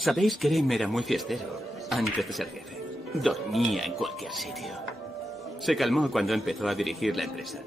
Sabéis que Kerem era muy fiestero antes de ser jefe. Dormía en cualquier sitio. Se calmó cuando empezó a dirigir la empresa.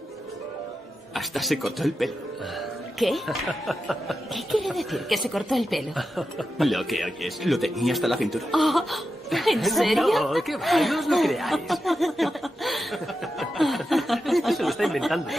Hasta se cortó el pelo. ¿Qué? ¿Qué quiere decir que se cortó el pelo? Lo que oyes, lo tenía hasta la cintura. Oh, ¿En serio? No, qué va, no os lo creáis. Se lo está inventando.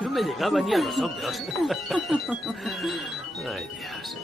No me llegaba ni a los hombros. Ay, Dios.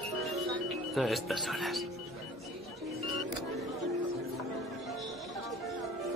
A estas horas.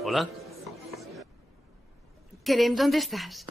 ¿Hola? Kerem, ¿dónde estás?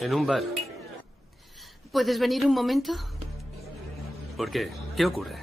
En un bar. ¿Puedes venir un momento? ¿Por qué? ¿Qué ocurre?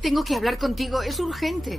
Tengo que hablar contigo, es urgente.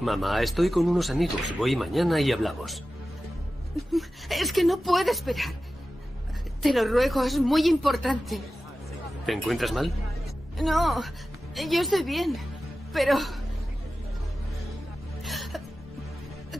Mamá, estoy con unos amigos. Voy mañana y hablamos. Es que no puedo esperar. Te lo ruego, es muy importante. ¿Te encuentras mal? No, yo estoy bien, pero...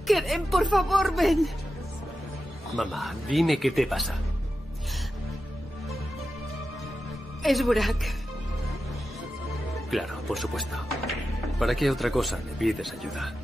Kerem, por favor, ven. Mamá, dime qué te pasa. Es Burak. Claro, por supuesto. ¿Para qué otra cosa le pides ayuda?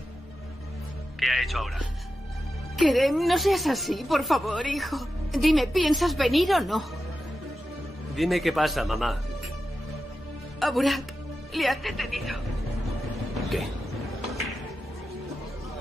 ¿Qué ha hecho ahora? Kerem, no seas así, por favor, hijo. Dime, ¿piensas venir o no? Dime qué pasa, mamá. A Burak le han detenido. ¿Qué?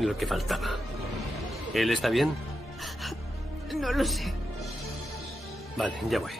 Lo que faltaba. ¿Él está bien? No lo sé. Vale, ya voy.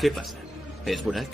¿Qué pasa? ¿Es Burak?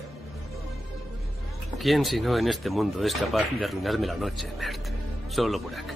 ¿Quién si no en este mundo es capaz de arruinarme la noche, Mert? Solo Burak.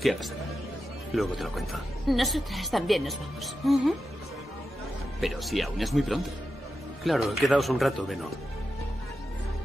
¿Qué ha pasado? Luego te lo cuento. Nosotras también nos vamos. Pero si aún es muy pronto. Claro, quedaos un rato, Beno.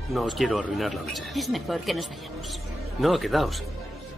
No os quiero arruinar la noche. Es mejor que nos vayamos. No, quedaos.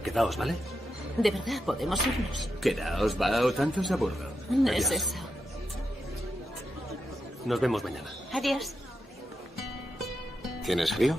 Quedaos, ¿vale? De verdad, podemos irnos. Quedaos, va o tanto os aburro. No Adiós. es eso. Nos vemos mañana. Adiós. ¿Tienes frío?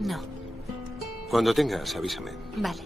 No, Cuando tengas, avísame. vale.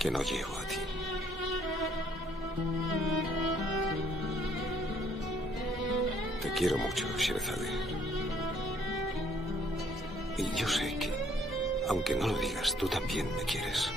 Que no llego a ti. Te quiero mucho, Sherazade. Y yo sé que, aunque no lo digas, tú también me quieres.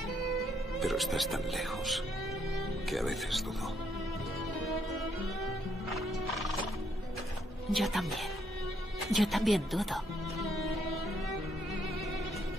Pero estás tan lejos que a veces dudo. Yo también. Yo también dudo.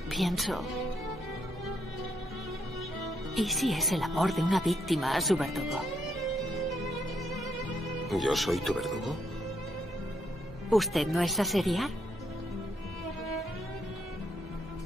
Pienso... ¿Y si es el amor de una víctima a su verdugo? ¿Yo soy tu verdugo? ¿Usted no es aseriar?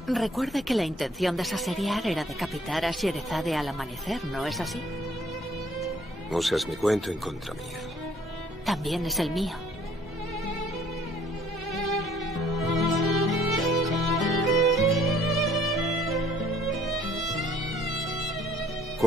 Recuerde que la intención de aseriar era decapitar a Sherezade al amanecer, ¿no es así? Usas mi cuento en contra mía. También es el mío.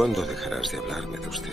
¿Cuándo dejarás de hablarme de usted?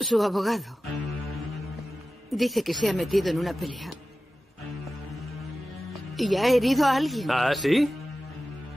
Su abogado dice que se ha metido en una pelea. Y ha herido a alguien. ¿Ah, sí?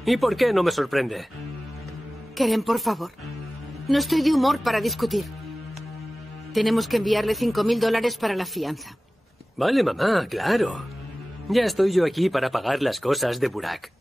¿Y por qué no me sorprende? Keren, por favor. No estoy de humor para discutir. Tenemos que enviarle cinco mil dólares para la fianza. Vale, mamá, claro. Ya estoy yo aquí para pagar las cosas de Burak.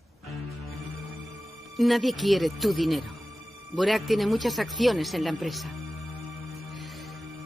Nadie quiere tu dinero. Burak tiene muchas acciones en la empresa.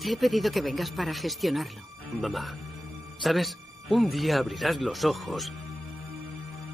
Te he pedido que vengas para gestionarlo. Mamá, ¿sabes? Un día abrirás los ojos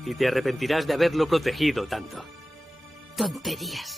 y te arrepentirás de haberlo protegido tanto. Tonterías.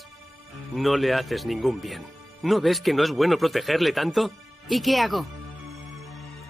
No le haces ningún bien. ¿No ves que no es bueno protegerle tanto? ¿Y qué hago?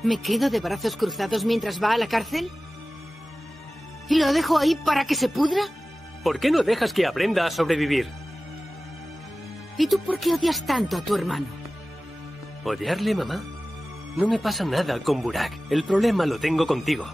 ¿Me quedo de brazos cruzados mientras va a la cárcel? ¿Y lo dejo ahí para que se pudra? ¿Por qué no dejas que aprenda a sobrevivir? ¿Y tú por qué odias tanto a tu hermano? ¿Odiarle, mamá? No me pasa nada con Burak. El problema lo tengo contigo.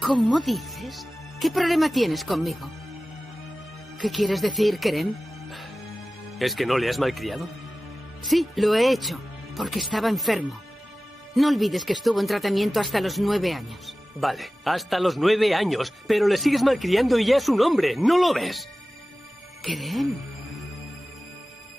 ¿Cómo dices? ¿Qué problema tienes conmigo? ¿Qué quieres decir, Kerem? ¿Es que no le has malcriado? Sí, lo he hecho, porque estaba enfermo. No olvides que estuvo en tratamiento hasta los nueve años. Vale, hasta los nueve años, pero le sigues malcriando y ya es un hombre, ¿no lo ves? Kerem,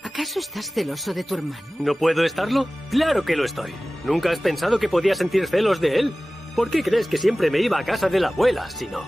¿acaso estás celoso de tu hermano? ¿No puedo estarlo? Claro que lo estoy. ¿Nunca has pensado que podía sentir celos de él? ¿Por qué crees que siempre me iba a casa de la abuela, si no?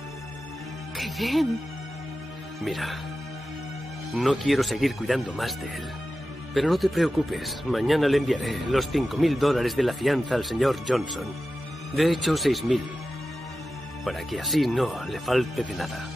Kerem, Mira, no quiero seguir cuidando más de él. Pero no te preocupes, mañana le enviaré los cinco mil dólares de la fianza al señor Johnson. De hecho, seis mil. Para que así no le falte de nada.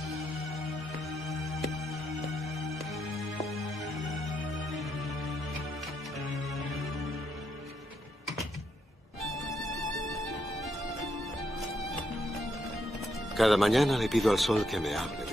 Cada mañana le pido al sol que me hable.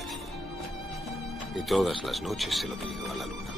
Y todas las noches se lo pido a la luna.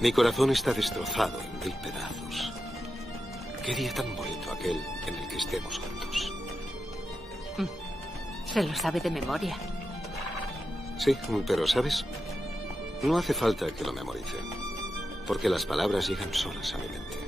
Mi corazón está destrozado en mil pedazos. Qué día tan bonito aquel en el que estemos juntos. Se lo sabe de memoria. Sí, pero ¿sabes? No hace falta que lo memorice. Porque las palabras llegan solas a mi mente.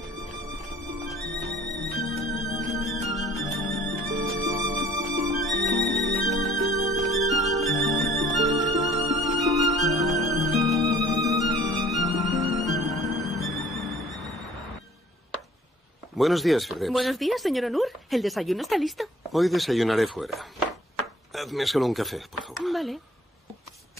Buenos días, Firdevs. Buenos días, señor Onur. ¿El desayuno está listo? Hoy desayunaré fuera. Hazme solo un café, por favor. Vale.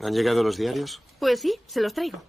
¿Han llegado los diarios? Pues sí, se los traigo.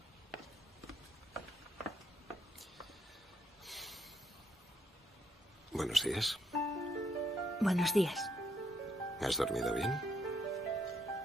Buenos días. Buenos días. ¿Has dormido bien?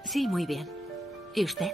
Sí, muy bien. ¿Y usted?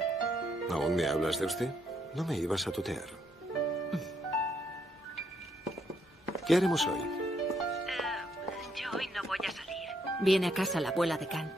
¿Aún me hablas de usted? No me ibas a tutear. ¿Qué haremos hoy? yo hoy no voy a salir. Viene a casa la abuela de Can.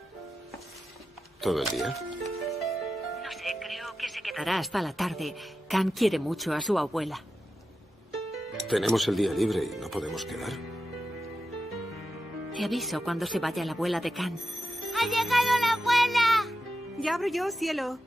¿Todo el día? No sé, creo que se quedará hasta la tarde. Can quiere mucho a su abuela. Tenemos el día libre y no podemos quedar. Te aviso cuando se vaya la abuela de Can. ¡Ha llegado la abuela! Ya abro yo, cielo.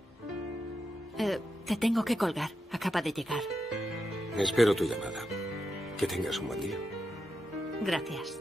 Eh, te tengo que colgar. Acaba de llegar. Espero tu llamada. Que tengas un buen día. Gracias.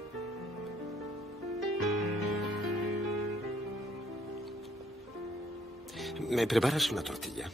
¿Me preparas una tortilla?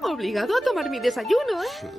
Obligado a tomar mi desayuno, ¿eh?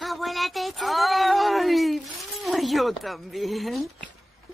Abuela, te he echado de menos. Ay, yo también.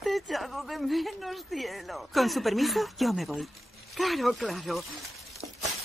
Te he echado de menos, cielo. Con su permiso, yo me voy. Claro, claro.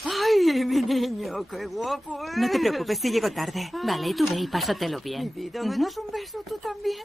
Ay, mi niño, qué guapo es. No te preocupes si llego tarde. Vale, tú ve y pásatelo Mi bien. vida, ¿me das un beso tú también?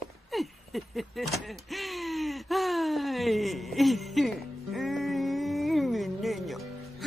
Ay, mi niño.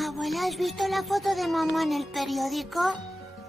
Abuela, ¿has visto la foto de mamá en el periódico?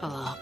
Oh,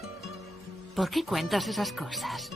¿por qué cuentas esas cosas?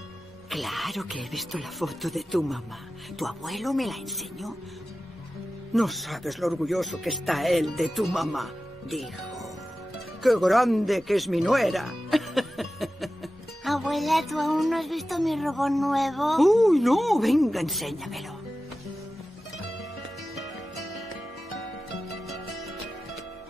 Claro que he visto la foto de tu mamá. Tu abuelo me la enseñó. No sabes lo orgulloso que está él de tu mamá. Dijo, qué grande que es mi nuera. Abuela, ¿tú aún no has visto mi robot nuevo? Uy, no, venga, enséñamelo.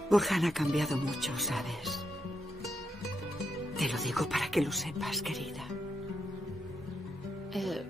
Burhan ha cambiado mucho, ¿sabes? Te lo digo para que lo sepas, querida. Eh,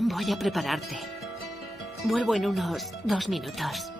voy a prepararte. Vuelvo en unos dos minutos.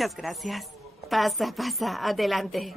Muchas gracias. Pasa, pasa, adelante.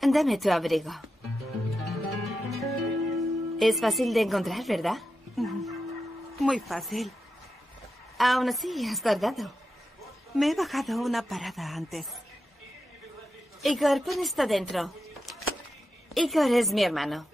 Dame tu abrigo. Es fácil de encontrar, ¿verdad? Muy fácil. Aún así, has tardado. Me he bajado una parada antes. Igor, pon esto dentro. Igor es mi hermano.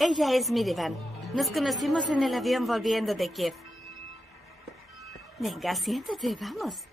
Ella es Mirivan. Nos conocimos en el avión volviendo de Kiev. Venga, siéntate, vamos.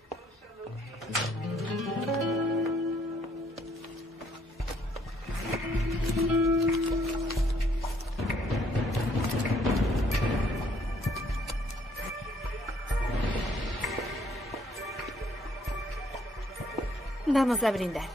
Vamos a brindar.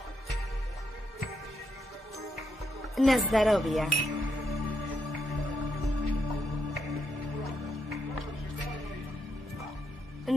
Nazdarovia.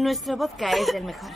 Nuestro vodka es el mejor.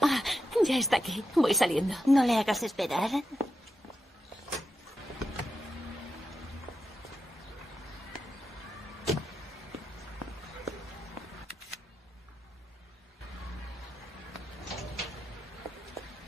Ah, ya está aquí. Voy saliendo. No le hagas esperar.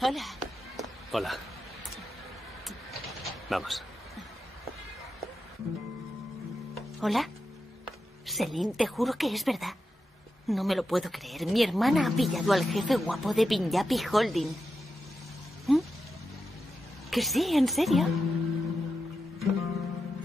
Hola. Hola. Vamos. Hola. Celine, te juro que es verdad. No me lo puedo creer. Mi hermana ha pillado al jefe guapo de Binyapi Holding. ¿Mm? Que sí, en serio.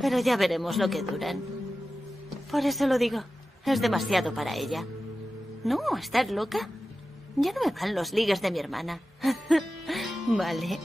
Pero ya veremos lo que duran. Por eso lo digo. Es demasiado para ella. No, ¿estás loca? Ya no me van los ligues de mi hermana. vale.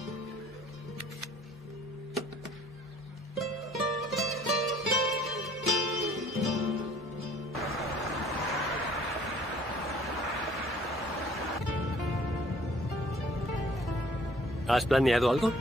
¿Has planeado algo?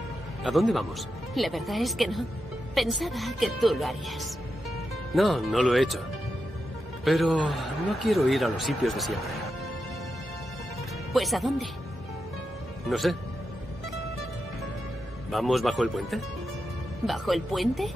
¿A dónde vamos? La verdad es que no. Pensaba que tú lo harías. No, no lo he hecho. Pero no quiero ir a los sitios de siempre. Pues ¿a dónde? No sé. ¿Vamos bajo el puente? ¿Bajo el puente?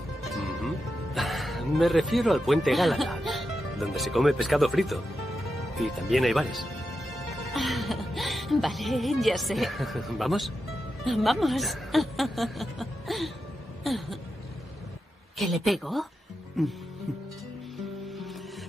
Me refiero al puente Gálata, donde se come pescado frito. Y también hay bares. Vale, ya sé. ¿Vamos? Vamos. ¿Qué le pegó?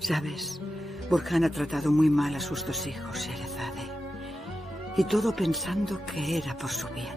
Sabes, Burhan ha tratado muy mal a sus dos hijos, Sherezade. Y todo pensando que era por su bien.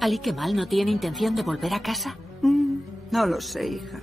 ¿Ali Kemal no tiene intención de volver a casa? Mm, no lo sé, hija.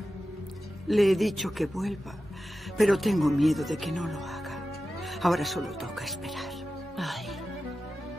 Le he dicho que vuelva, pero tengo miedo de que no lo haga. Ahora solo toca esperar.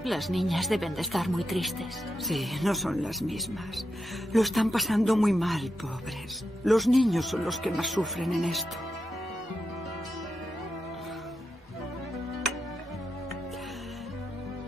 Las niñas deben de estar muy tristes. Sí, no son las mismas. Lo están pasando muy mal, pobres. Los niños son los que más sufren en esto.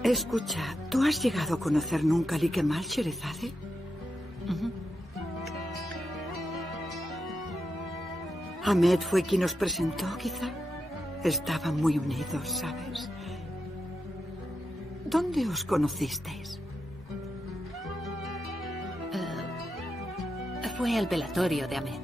Escucha, ¿tú has llegado a conocer nunca a Ali Kemal, Sherezade? Ujú. Ahmed fue quien nos presentó, quizá. Estaban muy unidos, ¿sabes? ¿Dónde os conocisteis? Fue al velatorio de Ahmed.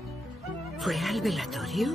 ¿Fue al velatorio?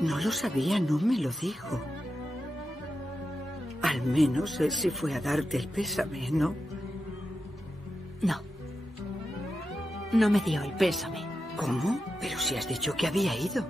No lo sabía, no me lo dijo. Al menos él sí fue a darte el pésame, ¿no? No. No me dio el pésame. ¿Cómo? Pero si has dicho que había ido.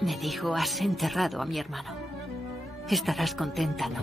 Me dijo, has enterrado a mi hermano. Estarás contenta, ¿no?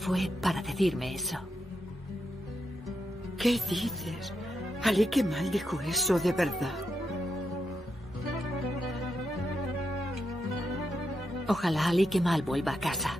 Fue para decirme eso. ¿Qué dices? Ali Kemal dijo eso de verdad. Ojalá Ali Kemal vuelva a casa.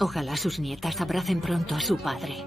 Ojalá sus nietas abracen pronto a su padre.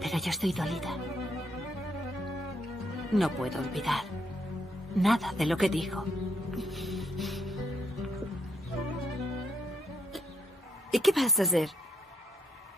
Pero yo estoy dolida. No puedo olvidar nada de lo que dijo. ¿Y qué vas a hacer?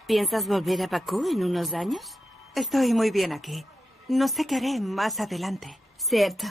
¿Piensas volver a Bakú en unos años? Estoy muy bien aquí. No sé qué haré más adelante. Cierto.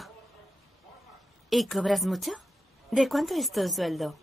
¿Y cobras mucho? ¿De cuánto es tu sueldo?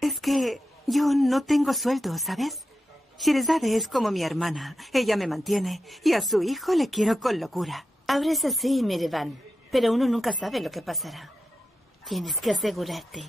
Es que yo no tengo sueldo, ¿sabes? Shirazade es como mi hermana. Ella me mantiene y a su hijo le quiero con locura. Ahora es así, Mirivan. Pero uno nunca sabe lo que pasará. Tienes que asegurarte.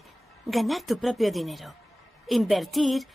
Ganar tu propio dinero. Invertir.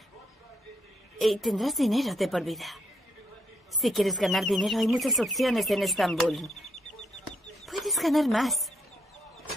Y tendrás dinero de por vida. Si quieres ganar dinero, hay muchas opciones en Estambul. Puedes ganar más.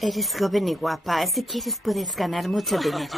Eres joven y guapa. Si quieres, puedes ganar mucho dinero.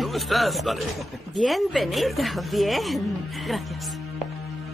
¿Cómo estás, Vale? Bienvenido. Bien. Gracias.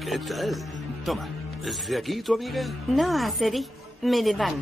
¿Qué tal? Toma. ¿Es de aquí tu amiga? No, Aseri. Mirivan.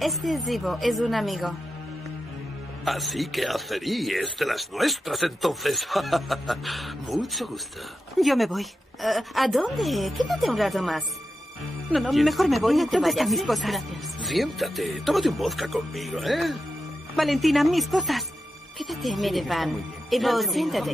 Este es Ivo. Es un amigo. Así que Aceri es de las nuestras, entonces. Mucho gusto. Yo me voy. Eh, ¿A dónde? Quédate un rato más. No, no, mejor me voy. No ¿Dónde están mis ¿eh? cosas? Gracias. Siéntate, tómate un vodka conmigo, ¿eh? Valentina, mis cosas. Quédate, Mirivan. Ivo, siéntate.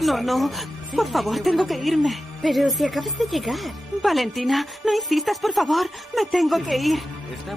No, no. Por favor, tengo que irme. Pero si acabas de llegar. Valentina, no insistas, por favor. Me tengo que ir.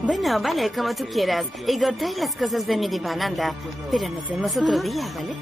Bueno, vale, como tú quieras. Igor, trae las cosas de Mirivan, anda. Pero nos vemos otro día, ¿vale?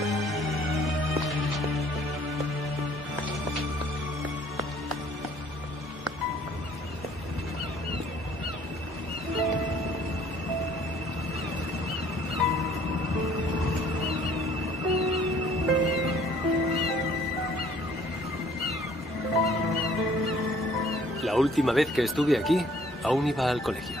Última vez que estuve aquí, aún iba al colegio.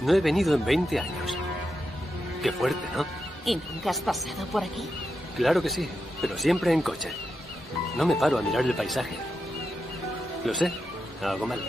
No he venido en 20 años. Qué fuerte, ¿no? ¿Y nunca has pasado por aquí? Claro que sí, pero siempre en coche. No me paro a mirar el paisaje. Lo sé, hago mal.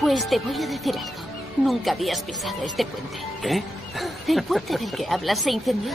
Pues te voy a decir algo. Nunca habías pisado este puente. ¿Qué? El puente del que hablas se incendió.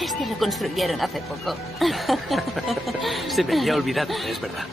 Este lo construyeron hace poco. Se me había olvidado, es verdad.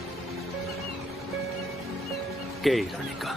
Qué irónico.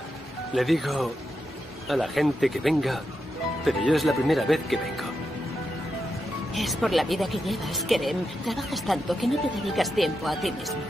Le digo a la gente que venga, pero yo es la primera vez que vengo. Es por la vida que llevas, Kerem. Trabajas tanto que no te dedicas tiempo a ti mismo.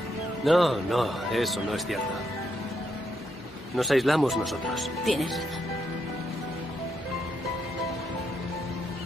No, no, eso no es cierto. Nos aislamos nosotros. Tienes razón.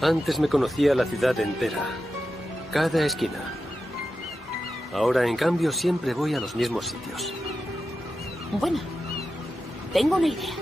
Antes me conocía la ciudad entera, cada esquina. Ahora, en cambio, siempre voy a los mismos sitios. Bueno, tengo una idea.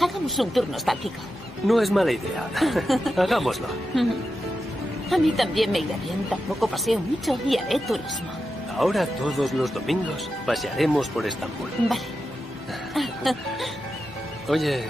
Hagamos un tour nostálgico. No es mala idea. Hagámoslo. A mí también me irá bien. Tampoco paseo mucho y haré turismo. Ahora todos los domingos pasearemos por Estambul. Vale. Oye,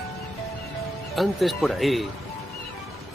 antes por ahí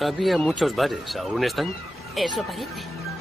había muchos bares. ¿Aún están? Eso parece.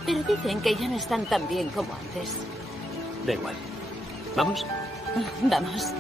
Pero dicen que ya no están tan bien como antes. Da igual. ¿Vamos? Vamos.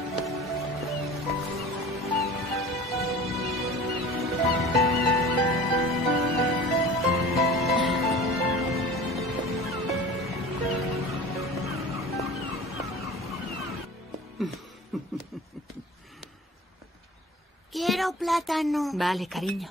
Quiero plátano. Vale, cariño.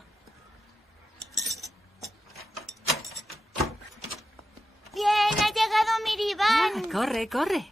Bien, ha llegado Mirivan. Corre, corre.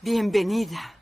Bienvenida.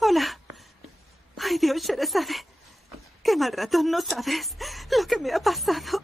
Hola. Ay, Dios, Sherezade. Qué mal rato, no sabes lo que me ha pasado.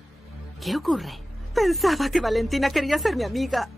¿Qué ocurre? Pensaba que Valentina quería ser mi amiga.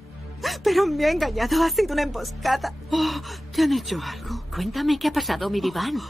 Pero me ha engañado. Ha sido una emboscada. Oh, ¿Te han hecho algo? Cuéntame qué ha pasado, Mirivan.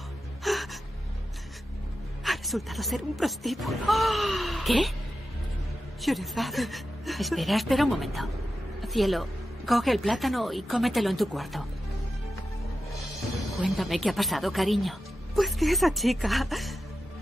Ha resultado ser un prostíbulo. ¿Qué? Sherezade. Espera, espera un momento. Cielo, coge el plátano y cómetelo en tu cuarto. Cuéntame qué ha pasado, cariño. Pues que esa chica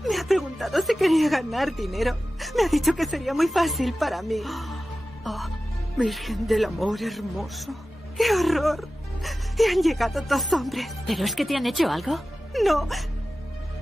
me ha preguntado si quería ganar dinero. Me ha dicho que sería muy fácil para mí. Oh, Virgen del amor hermoso. ¡Qué horror! Y han llegado dos hombres. ¿Pero es que te han hecho algo? No.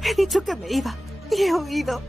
He dicho que me iba. Y he oído.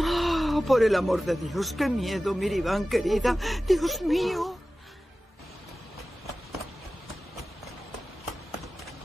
Ah, por el amor de Dios, qué miedo, Mirivan, querida. Dios mío.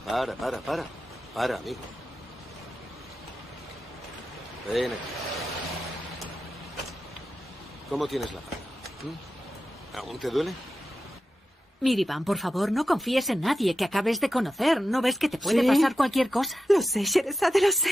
Para, para, para. Para, amigo. Ven aquí. ¿Cómo tienes la mano? ¿Mm? ¿Aún te duele? Mirivan, por favor, no confíes en nadie que acabes de conocer. ¿No ves que te puede Sí. pasar cualquier cosa? Lo sé, Sherezade, lo sé.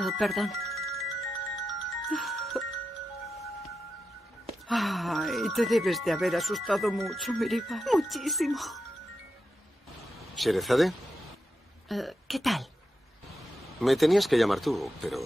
Oh, perdón. Ay, te debes de haber asustado mucho, Miriba. Muchísimo. ¿Sherezade? Eh, ¿Qué tal? Me tenías que llamar tú, pero...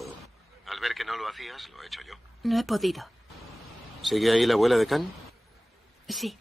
Al ver que no lo hacías, lo he hecho yo. No he podido. ¿Sigue ahí la abuela de Khan? Sí.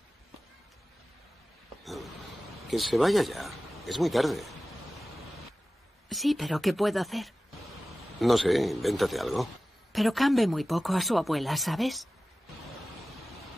Que se vaya ya. Es muy tarde. Sí, pero ¿qué puedo hacer? No sé, invéntate algo. Pero cambie muy poco a su abuela, ¿sabes?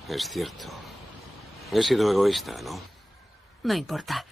Es cierto. He sido egoísta, ¿no? No importa.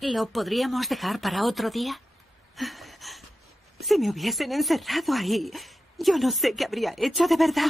¿Lo podríamos dejar para otro día? Si me hubiesen encerrado ahí, yo no sé qué habría hecho de verdad.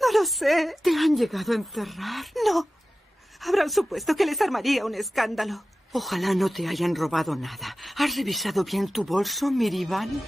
No lo sé. ¿Te han llegado a encerrar? No. Habrán supuesto que les armaría un escándalo. Ojalá no te hayan robado nada. ¿Has revisado bien tu bolso, Mirivan?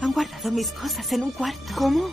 Han guardado mis cosas en un cuarto. ¿Cómo?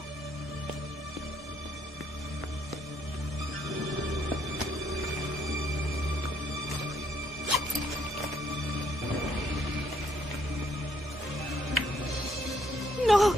No.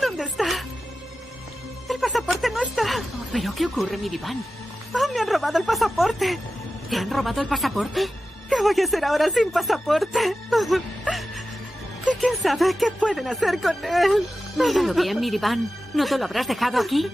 ¿Dónde está? El pasaporte no está. ¿Pero qué ocurre, Mirivan? Oh, me han robado el pasaporte. ¿Te han robado el pasaporte? ¿Qué voy a hacer ahora sin pasaporte? ¿Y quién sabe qué pueden hacer con él? Míralo bien, Mirivan. ¿No te lo habrás dejado aquí?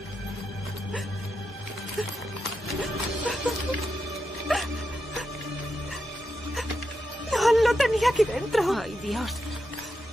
No, lo tenía aquí dentro. Ay, Dios.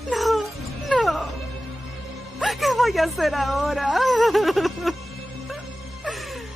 No, no. ¿Qué voy a hacer ahora?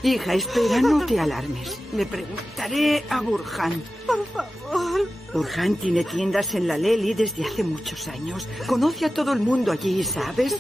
Hija, espera, no te alarmes. Le preguntaré a Burhan. Por favor. Burhan tiene tiendas en la Leli desde hace muchos años. Conoce a todo el mundo allí, ¿sabes?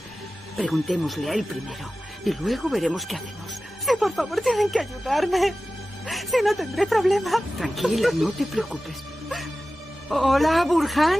Preguntémosle a él primero. Y luego veremos qué hacemos. Sí, por favor, tienen que ayudarme. Si no, tendré problemas. Tranquila, no te preocupes. Hola, Burhan.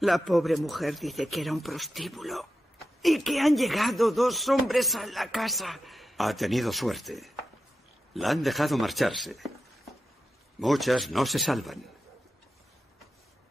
La pobre mujer dice que era un prostíbulo y que han llegado dos hombres a la casa. Ha tenido suerte. La han dejado marcharse. Muchas no se salvan.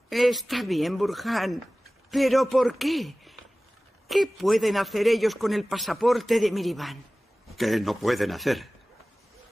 Está bien, Burhan. ¿Pero por qué? ¿Qué pueden hacer ellos con el pasaporte de Miriban? ¿Qué no pueden hacer?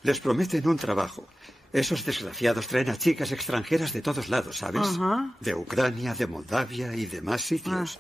Les prometen un trabajo. Esos desgraciados traen a chicas extranjeras de todos lados, ¿sabes? Ajá. De Ucrania, de Moldavia y demás sitios.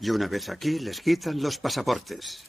Y una vez aquí les quitan los pasaportes.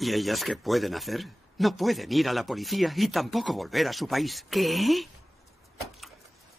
¿Y ellas qué pueden hacer? No pueden ir a la policía y tampoco volver a su país. ¿Qué?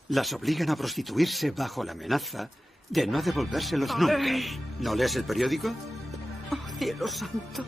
Las obligan a prostituirse bajo la amenaza de no devolvérselos nunca. Ay. ¿No lees el periódico? Oh, cielo santo.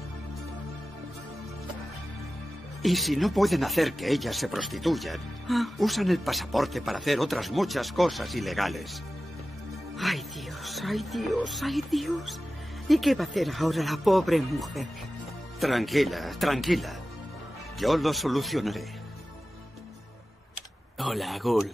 Y si no pueden hacer que ellas se prostituyan, Ah. Usan el pasaporte para hacer otras muchas cosas ilegales. Ay, Dios, ay, Dios, ay, Dios. ¿Y qué va a hacer ahora la pobre mujer? Tranquila, tranquila. Yo lo solucionaré. Hola, Gul.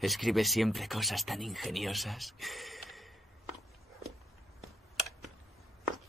Escribes siempre cosas tan ingeniosas.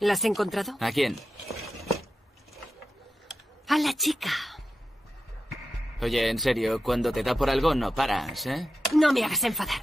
¿La has encontrado? ¿A quién? A la chica. Oye, en serio, cuando te da por algo no paras, ¿eh? No me hagas enfadar.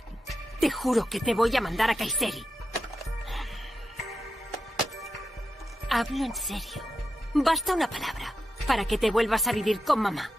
Te juro que te voy a mandar a Kaiseri. Hablo en serio. Basta una palabra para que te vuelvas a vivir con mamá.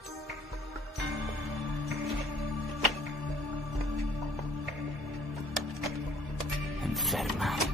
Enferma.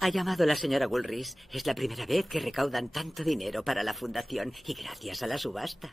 Ha llamado la señora Woolris. Es la primera vez que recaudan tanto dinero para la fundación y gracias a la subasta.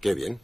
Qué bien.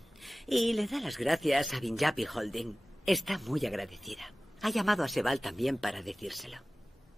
Y le da las gracias a Binjapi Holding. Está muy agradecida. Ha llamado a Sebal también para decírselo.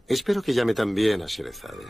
Espero que llame también a Sherezade.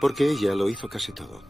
Porque ella lo hizo casi todo.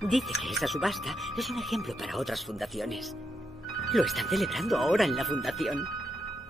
Dice que esa subasta es un ejemplo para otras fundaciones. Lo están celebrando ahora en la fundación.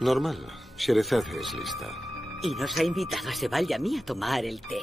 Normal. Sherezade es lista. Y nos ha invitado a Sebal y a mí a tomar el té.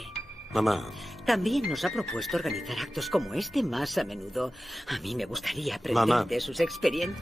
Mamá, También nos ha propuesto organizar actos como este más a menudo. A mí me gustaría aprender Mamá. de sus experiencias.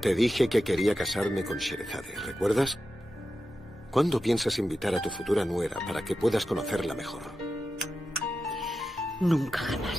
te dije que quería casarme con Sherezade, ¿recuerdas? ¿Cuándo piensas invitar a tu futura nuera para que puedas conocerla mejor? Nunca jamás.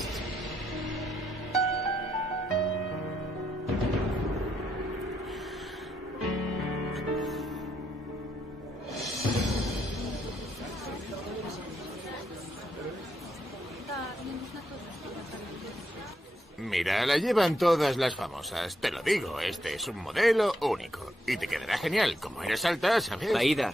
Mira, la llevan todas las famosas. Te lo digo, este es un modelo único. Y te quedará genial. Como eres alta, ¿sabes? Aida.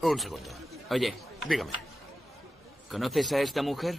Un segundo. Oye. Dígame. ¿Conoces a esta mujer?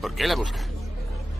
¿Por qué la busca?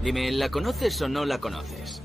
Dime, ¿la conoces o no la conoces?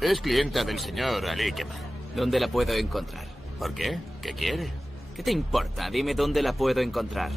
Es clienta del señor Ali Kemal. ¿Dónde la puedo encontrar? ¿Por qué? ¿Qué quiere? ¿Qué te importa? Dime dónde la puedo encontrar.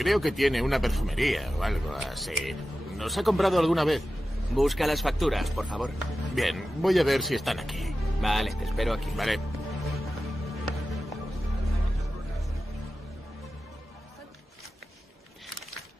Creo que tiene una perfumería o algo así. ¿Nos ha comprado alguna vez? Busca las facturas, por favor. Bien, voy a ver si están aquí. Vale, te espero aquí. Vale.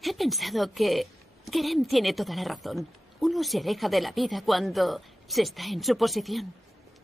He pensado que Kerem tiene toda la razón. Uno se aleja de la vida cuando se está en su posición.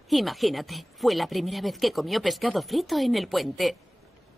Imagínate, fue la primera vez que comió pescado frito en el puente.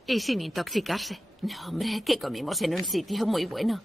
Y sin intoxicarse. No, hombre, que comimos en un sitio muy bueno.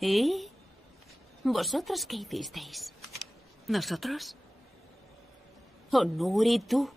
¿Y? ¿Vosotros qué hicisteis? ¿Nosotros? Onur y tú.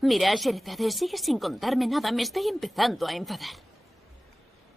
Mira, Sheretade, sigues sin contarme nada. Me estoy empezando a enfadar.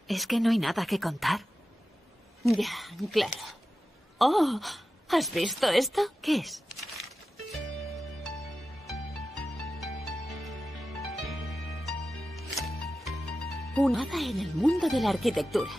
Es que no hay nada que contar. Ya, claro. Oh, ¿has visto esto? ¿Qué es? Un hada en el mundo de la arquitectura.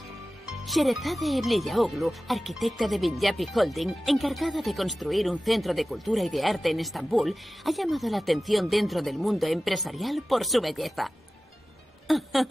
Sherezade Ebliyaoglu, arquitecta de Binyapi Holding, encargada de construir un centro de cultura y de arte en Estambul, ha llamado la atención dentro del mundo empresarial por su belleza.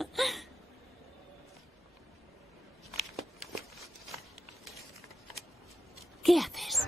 ¿Qué haces?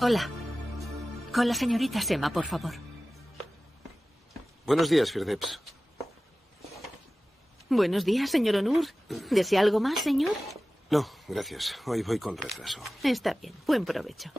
Hola. Con la señorita Sema, por favor. Buenos días, Firdeps. Buenos días, señor Onur. ¿Desea algo más, señor? No, gracias. Hoy voy con retraso. Está bien. Buen provecho.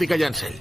Cosmética Yansel.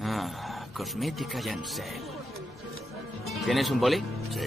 Ah, cosmética Yansel. ¿Tienes un boli? Sí.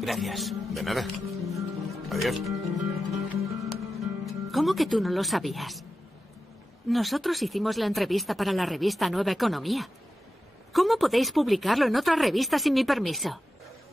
Gracias. De nada. Adiós. ¿Cómo que tú no lo sabías? Nosotros hicimos la entrevista para la revista Nueva Economía. ¿Cómo podéis publicarlo en otra revista sin mi permiso?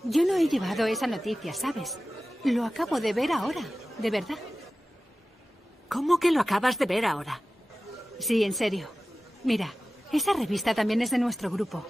Yo no he llevado esa noticia, ¿sabes? Lo acabo de ver ahora, de verdad. ¿Cómo que lo acabas de ver ahora? Sí, en serio. Mira, esa revista también es de nuestro grupo.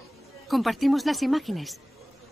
Compartimos las imágenes.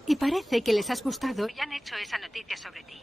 Y parece que les has gustado y han hecho esa noticia sobre ti.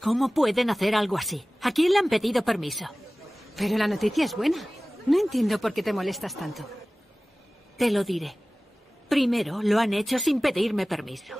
¿Cómo pueden hacer algo así? ¿A quién le han pedido permiso? Pero la noticia es buena. No entiendo por qué te molestas tanto. Te lo diré. Primero, lo han hecho sin pedirme permiso.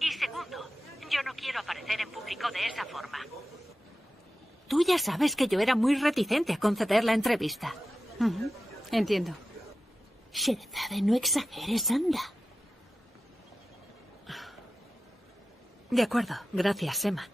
Y segundo, yo no quiero aparecer en público de esa forma. Tú ya sabes que yo era muy reticente a conceder la entrevista. Entiendo. Sherezade, no exageres, anda. De acuerdo, gracias, Emma.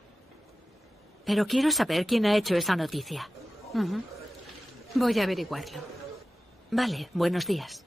Pero quiero saber quién ha hecho esa noticia. Voy a averiguarlo. Vale, buenos días.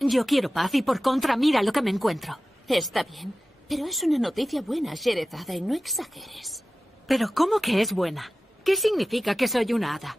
Yo quiero paz y por contra mira lo que me encuentro. Está bien, pero es una noticia buena, Sherezade, no exageres. Pero ¿cómo que es buena? ¿Qué significa que soy una hada?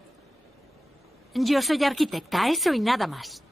Yo soy arquitecta, eso y nada más.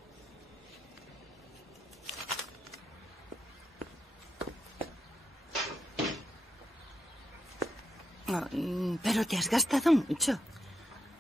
Ay, pero te has gastado mucho.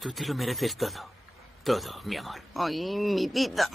Tú te lo mereces todo. Todo, mi amor. Ay, mi vida.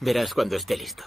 Verás cuando esté listo.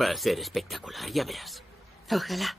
Va a ser espectacular, ya verás. Ojalá.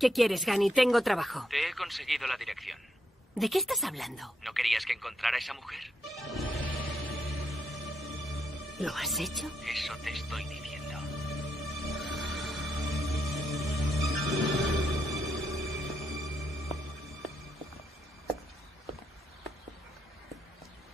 ¿Qué quieres, Gani? Tengo trabajo. Te he conseguido la dirección. ¿De qué estás hablando? ¿No querías que encontrara a esa mujer? ¿Lo has hecho? Eso te estoy diciendo.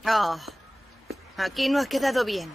Oh, aquí no ha quedado bien.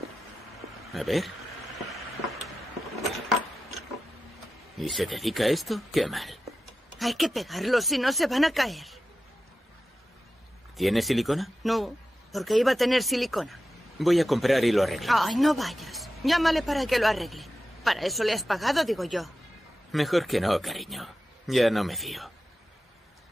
A ver. ¿Y se dedica a esto? Qué mal. Hay que pegarlos, si no se van a caer. ¿Tienes silicona? No, porque iba a tener silicona. Voy a comprar y lo arreglo. Ay, no vayas. Llámale para que lo arregle. Para eso le has pagado, digo yo. Mejor que no, cariño. Ya no me fío.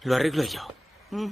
Lo arreglo yo. Mm.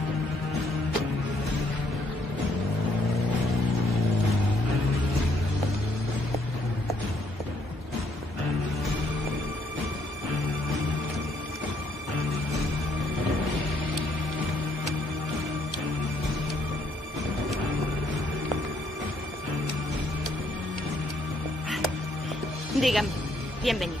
Bienvenido.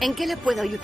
¿En qué le puedo ayudar?